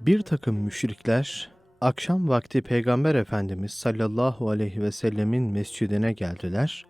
Bir takım müşrikler akşam vakti Peygamber Efendimiz sallallahu aleyhi ve sellemin mescidine geldiler.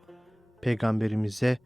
Peygamberimize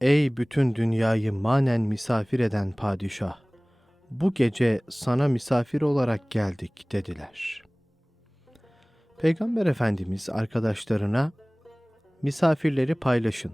Ey bütün dünyayı manen misafir eden padişah! Bu gece sana misafir olarak geldik dediler. Peygamber Efendimiz arkadaşlarına misafirleri paylaşın,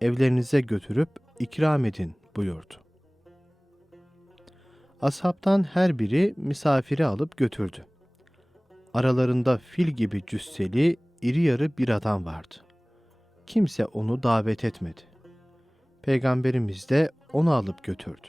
evlerinize götürüp ikram edin buyurdu. Ashabtan her biri misafiri alıp götürdü. Aralarında fil gibi cüsseli, iri yarı bir adam vardı. Kimse onu davet etmedi. Peygamberimiz de onu alıp götürdü.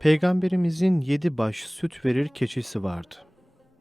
Peygamberimizin yedi baş süt verir keçisi vardı.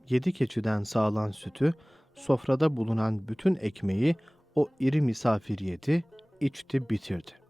Yedi keçiden sağlan sütü, sofrada bulunan bütün ekmeği o iri misafir yedi, içti bitirdi.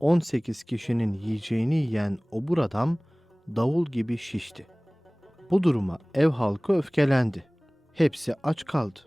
18 kişinin yiyeceğini yiyen obur adam davul gibi şişti. Bu duruma ev halkı öfkelendi. Hepsi aç kaldı.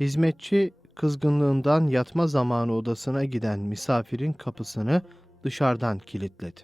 Hizmetçi kızgınlığından yatma zamanı odasına giden misafirin kapısını dışarıdan kilitledi.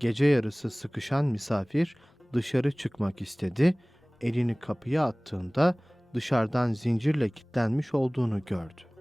Gece yarısı sıkışan misafir dışarı çıkmak istedi. Elini kapıya attığında dışarıdan zincirle kilitlenmiş olduğunu gördü.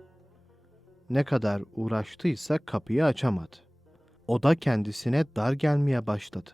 Ne kadar uğraştıysa kapıyı açamadı. O da kendisine dar gelmeye başladı.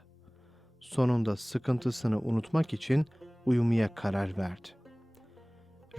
Sonunda sıkıntısını unutmak için uyumaya karar verdi.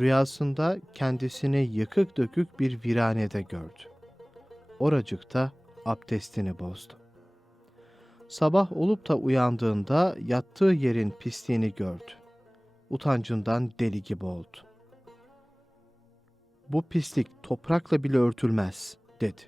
Rüyasında kendisini yıkık dökük bir viranede gördü. Oracıkta abdestini bozdu. Sabah olup da uyandığında yattığı yerin pisliğini gördü. Utancından deli gibi oldu. Bu pislik toprakla bile örtülmez, dedi.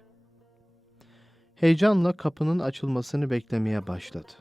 Heyecanla kapının açılmasını beklemeye başladı.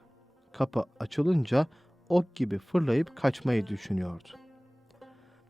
Kapı açılınca ok gibi fırlayıp kaçmayı düşünüyordu.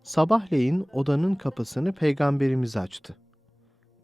Sabahleyin odanın kapısını peygamberimiz açtı.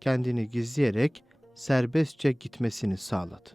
Kendini gizleyerek serbestçe gitmesini sağladı.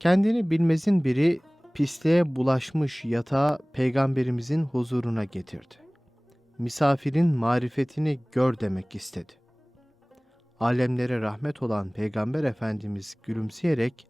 Kendini bilmezin biri pisliğe bulaşmış yatağı peygamberimizin huzuruna getirdi. Misafirin marifetini gör demek istedi. Alemlere rahmet olan Peygamber Efendimiz gülümseyerek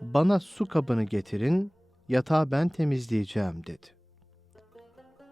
bana su kabını getirin, yatağı ben temizleyeceğim dedi.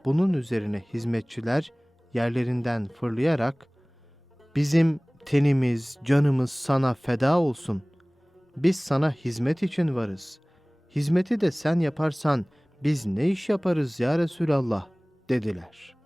Bunun üzerine hizmetçiler yerlerinden fırlayarak bizim tenimiz, canımız sana feda olsun. Biz sana hizmet için varız. Hizmeti de sen yaparsan biz ne iş yaparız ya Resulallah dediler.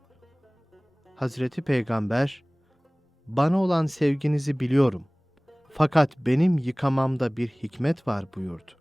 Hazreti Peygamber bana olan sevginizi biliyorum. Fakat benim yıkamamda bir hikmet var buyurdu.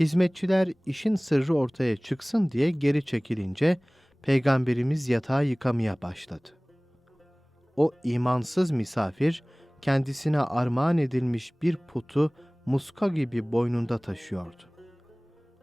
Hizmetçiler işin sırrı ortaya çıksın diye geri çekilince Peygamberimiz yatağı yıkamaya başladı. O imansız misafir kendisine armağan edilmiş bir putu muska gibi boynunda taşıyordu.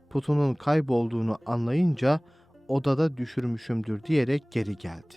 Putunun kaybolduğunu anlayınca odada düşürmüşümdür diyerek geri geldi.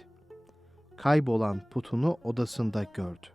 Kaybolan putunu odasında gördü.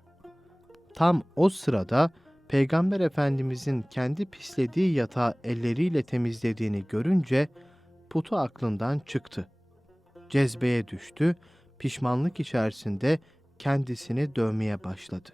Tam o sırada Peygamber Efendimizin kendi pislediği yatağı elleriyle temizlediğini görünce putu aklından çıktı. Cezbeye düştü, pişmanlık içerisinde kendisini dövmeye başladı.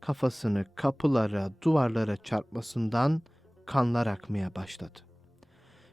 Kafasını kapılara, duvarlara çarpmasından kanlar akmaya başladı.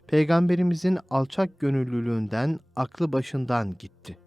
Peygamberimizin alçak gönüllülüğünden aklı başından gitti.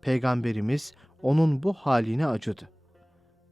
Peygamberimiz onun bu haline acıdı.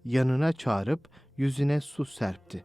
Yanına çağırıp yüzüne su serpti.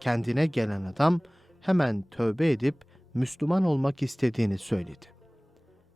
Kendine gelen adam hemen tövbe edip Müslüman olmak istediğini söyledi.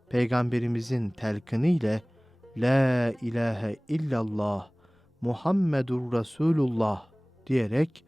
Peygamberimizin telkini ile La ilahe illallah Muhammedur Resulullah diyerek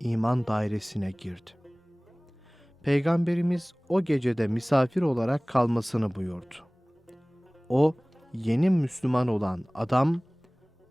iman dairesine girdi. Peygamberimiz o gecede misafir olarak kalmasını buyurdu. O yeni Müslüman olan adam,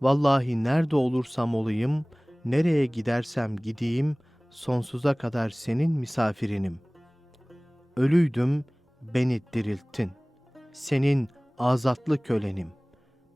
vallahi nerede olursam olayım, nereye gidersem gideyim, sonsuza kadar senin misafirinim. Ölüydüm, beni dirilttin. Senin azatlı kölenim.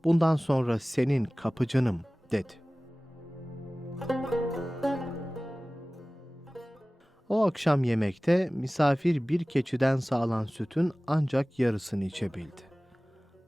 Bundan sonra senin kapıcınım, dedi. O akşam yemekte misafir bir keçiden sağlan sütün ancak yarısını içebildi.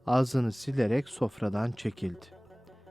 Ağzını silerek sofradan çekildi.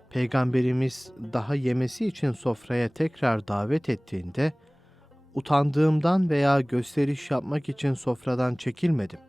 Peygamberimiz daha yemesi için sofraya tekrar davet ettiğinde utandığımdan veya gösteriş yapmak için sofradan çekilmedim.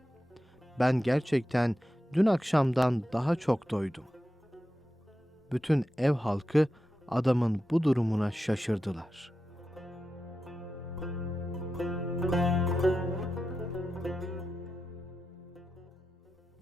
Ben gerçekten dün akşamdan daha çok doydum. Bütün ev halkı adamın bu durumuna şaşırdılar.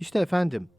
İşte efendim,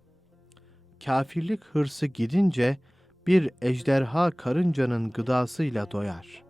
kafirlik hırsı gidince bir ejderha karıncanın gıdasıyla doyar.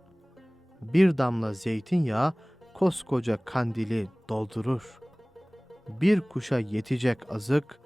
Bir damla zeytinyağı koskoca kandili doldurur. Bir kuşa yetecek azık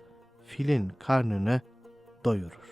filin karnını doyurur.